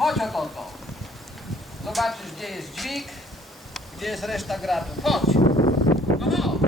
Chodź o to, to. Zobaczysz, gdzie jest dźwig, gdzie jest reszta gratów. Chodź. No chodź.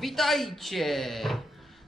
Witajcie!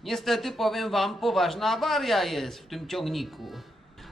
Niestety powiem wam, poważna awaria jest w tym ciągniku.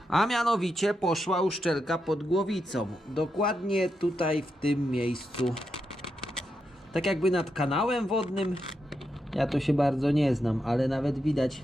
A mianowicie poszła uszczelka pod głowicą. Dokładnie tutaj w tym miejscu. Tak jakby nad kanałem wodnym. Ja to się bardzo nie znam, ale nawet widać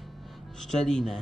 szczelinę.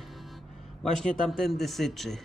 Właśnie tamtędy syczy.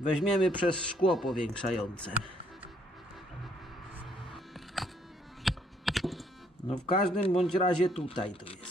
Weźmiemy przez szkło powiększające. No w każdym bądź razie tutaj to jest.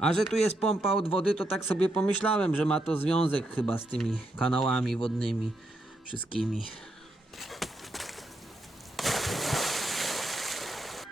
A że tu jest pompa od wody, to tak sobie pomyślałem, że ma to związek chyba z tymi kanałami wodnymi wszystkimi.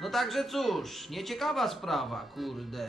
No także cóż, nieciekawa sprawa, kurde.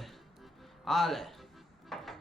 Ale.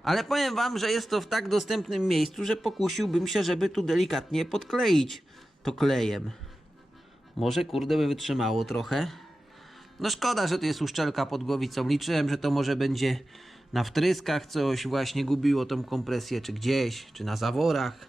Ale powiem wam, że jest to w tak dostępnym miejscu, że pokusiłbym się, żeby tu delikatnie podkleić to klejem. Może kurde by wytrzymało trochę. No szkoda, że tu jest uszczelka pod głowicą. Liczyłem, że to może będzie na wtryskach coś właśnie gubiło tą kompresję, czy gdzieś, czy na zaworach.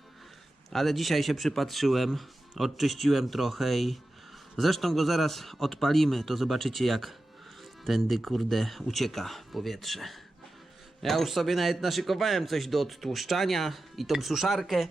Ale dzisiaj się przypatrzyłem, odczyściłem trochę i zresztą go zaraz odpalimy, to zobaczycie jak tędy kurde ucieka powietrze. Ja już sobie nawet naszykowałem coś do odtłuszczania i tą suszarkę,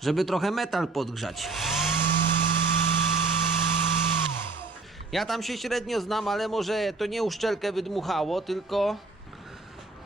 żeby trochę metal podgrzać. Ja tam się średnio znam, ale może to nie uszczelkę wydmuchało, tylko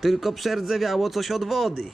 tylko przerdzewiało coś od wody.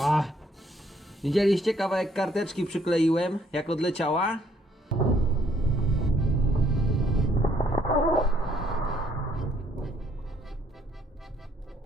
A. Widzieliście kawałek karteczki przykleiłem, jak odleciała?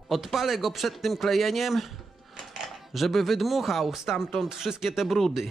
Odpalę go przed tym klejeniem, żeby wydmuchał stamtąd wszystkie te brudy.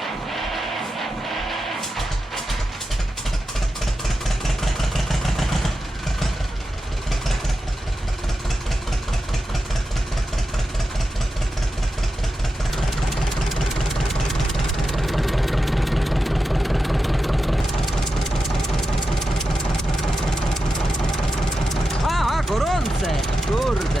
Gorące! Kurde.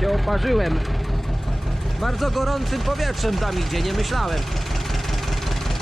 Się oparzyłem. Bardzo gorącym powietrzem tam idzie, nie myślałem.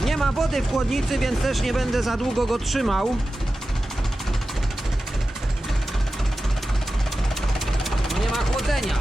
Nie ma wody w chłodnicy, więc też nie będę za długo go trzymał. Nie ma chłodzenia.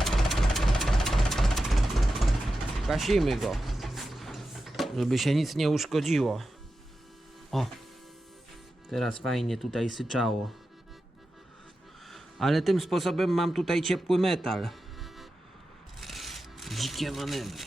Gasimy go. Żeby się nic nie uszkodziło. O. Teraz fajnie tutaj syczało. Ale tym sposobem mam tutaj ciepły metal. Dzikie manewry.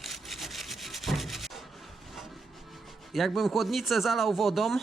Jakbym chłodnicę zalał wodą,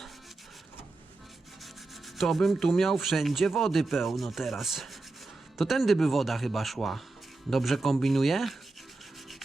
to bym tu miał wszędzie wody pełno teraz. To tędy by woda chyba szła. Dobrze kombinuję?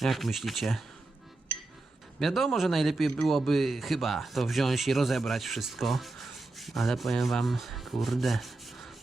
Jak myślicie? Wiadomo, że najlepiej byłoby chyba to wziąć i rozebrać wszystko. Ale powiem wam, kurde,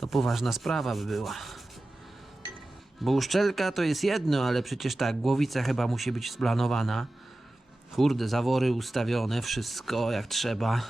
to poważna sprawa by była. Bo uszczelka to jest jedno, ale przecież tak, głowica chyba musi być splanowana. Kurde, zawory ustawione, wszystko jak trzeba.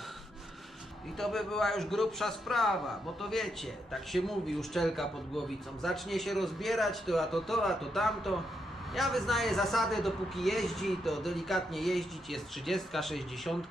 I to by była już grubsza sprawa, bo to wiecie, tak się mówi, uszczelka pod głowicą. Zacznie się rozbierać to, a to to, a to tamto. Ja wyznaję zasady, dopóki jeździ, to delikatnie jeździć, jest 30, 60.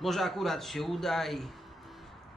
Może akurat się uda i,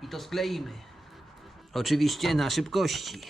i to skleimy. Oczywiście na szybkości.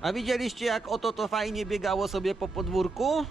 A widzieliście jak oto to fajnie biegało sobie po podwórku?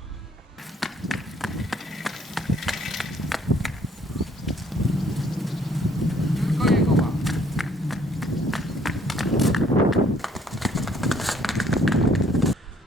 Tylko.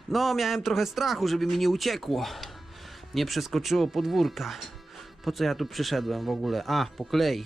No, miałem trochę strachu, żeby mi nie uciekło. Nie przeskoczyło podwórka. Po co ja tu przyszedłem w ogóle? A, po klej.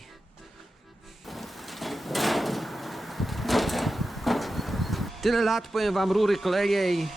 Tyle lat, powiem wam, rury kleję i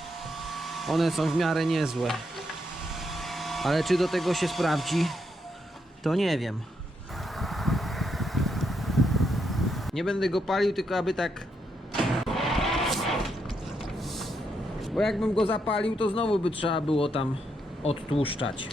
one są w miarę niezłe. Ale czy do tego się sprawdzi? To nie wiem. Nie będę go palił, tylko aby tak... Bo jakbym go zapalił, to znowu by trzeba było tam odtłuszczać.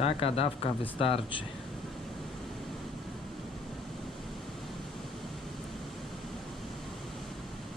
Taka dawka wystarczy.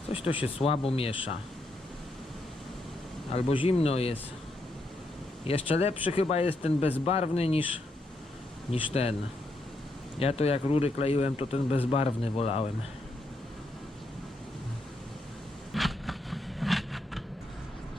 Coś to się słabo miesza. Albo zimno jest. Jeszcze lepszy chyba jest ten bezbarwny niż, niż ten. Ja to jak rury kleiłem, to ten bezbarwny wolałem.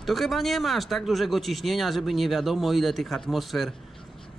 To chyba nie ma aż tak dużego ciśnienia, żeby nie wiadomo ile tych atmosfer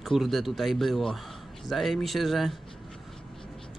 kurde tutaj było. Zdaje mi się, że...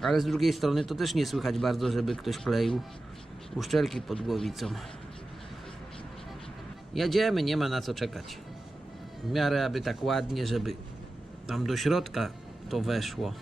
Ale z drugiej strony to też nie słychać bardzo, żeby ktoś kleił uszczelki pod głowicą. Jedziemy, nie ma na co czekać. W miarę, aby tak ładnie, żeby tam do środka to weszło.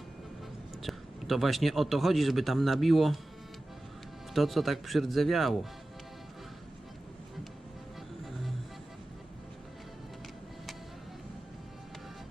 To właśnie o to chodzi, żeby tam nabiło w to, co tak przyrdzewiało.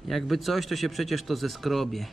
Jakby coś, to się przecież to zeskrobie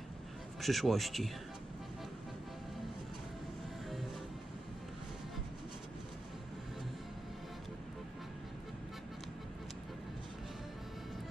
w przyszłości.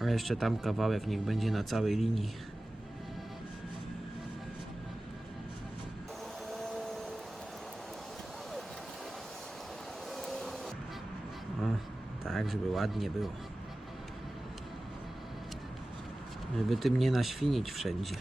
A jeszcze tam kawałek niech będzie na całej linii. O, tak, żeby ładnie było. Żeby tym nie naświnić wszędzie.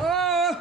O!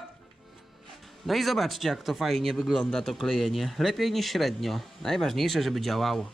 No i zobaczcie, jak to fajnie wygląda to klejenie. Lepiej niż średnio. Najważniejsze, żeby działało.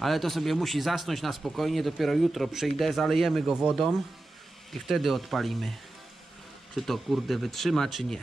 Ale to sobie musi zasnąć na spokojnie. Dopiero jutro przyjdę, zalejemy go wodą i wtedy odpalimy. Czy to kurde wytrzyma, czy nie.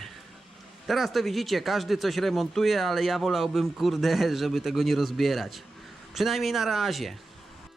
Teraz to widzicie, każdy coś remontuje, ale ja wolałbym kurde, żeby tego nie rozbierać. Przynajmniej na razie.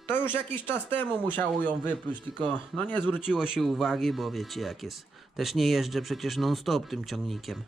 To już jakiś czas temu musiało ją wypluć, tylko no nie zwróciło się uwagi, bo wiecie jak jest. Też nie jeżdżę przecież non-stop tym ciągnikiem.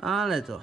Ale to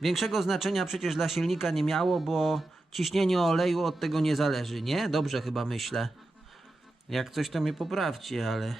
większego znaczenia przecież dla silnika nie miało, bo ciśnienie oleju od tego nie zależy, nie? Dobrze chyba myślę. Jak coś to mnie poprawcie, ale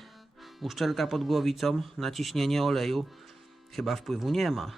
uszczelka pod głowicą na ciśnienie oleju chyba wpływu nie ma.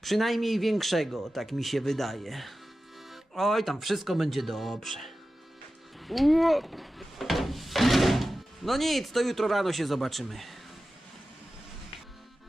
Przynajmniej większego, tak mi się wydaje. Oj, tam wszystko będzie dobrze. No nic, to jutro rano się zobaczymy.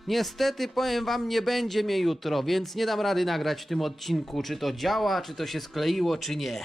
Niestety powiem wam, nie będzie mnie jutro, więc nie dam rady nagrać w tym odcinku, czy to działa, czy to się skleiło, czy nie.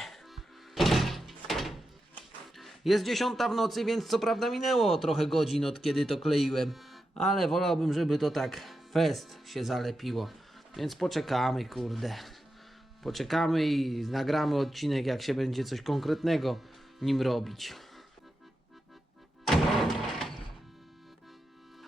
Jest dziesiąta w nocy, więc co prawda minęło trochę godzin od kiedy to kleiłem, ale wolałbym, żeby to tak fest się zalepiło. Więc poczekamy, kurde. Poczekamy i nagramy odcinek, jak się będzie coś konkretnego nim robić.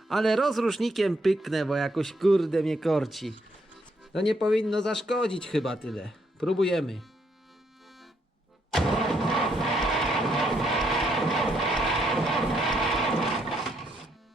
Ale rozrusznikiem pyknę, bo jakoś kurde mnie korci. To nie powinno zaszkodzić chyba tyle. Próbujemy.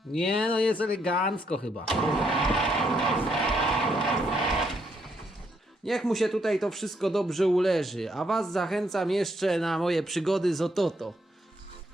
Nie, no jest elegancko chyba. Niech mu się tutaj to wszystko dobrze uleży, a was zachęcam jeszcze na moje przygody z Ototo.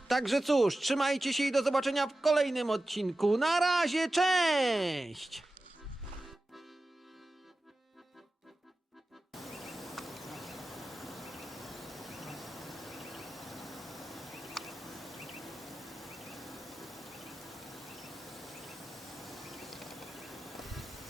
Także cóż, trzymajcie się i do zobaczenia w kolejnym odcinku. Na razie, cześć!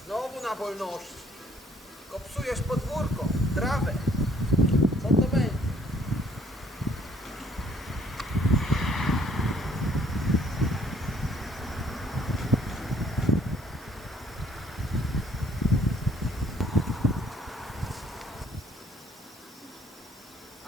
Znowu na wolności. Kopsujesz podwórko, trawę. Co to będzie?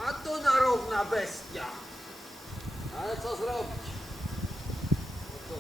A to narowna bestia. Ale co zrobić? No to...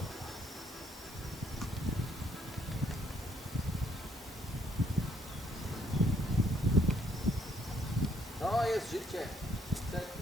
To jest życie. Niestety.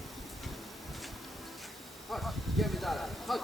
Chodź, idziemy dalej. Chodź.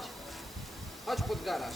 Chodź pod garaż.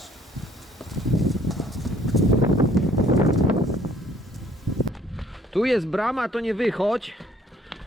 Tu jest brama, to nie wychodź.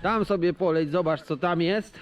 Tam sobie poleć, zobacz co tam jest.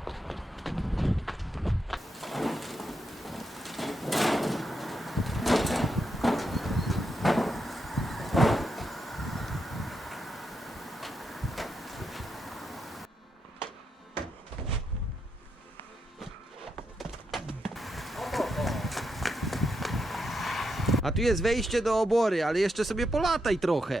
Tu jest wejście do obory, ale jeszcze sobie polataj trochę.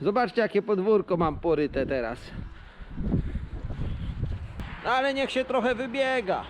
Zobaczcie jakie podwórko mam poryte teraz. Ale niech się trochę wybiega.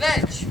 Leć!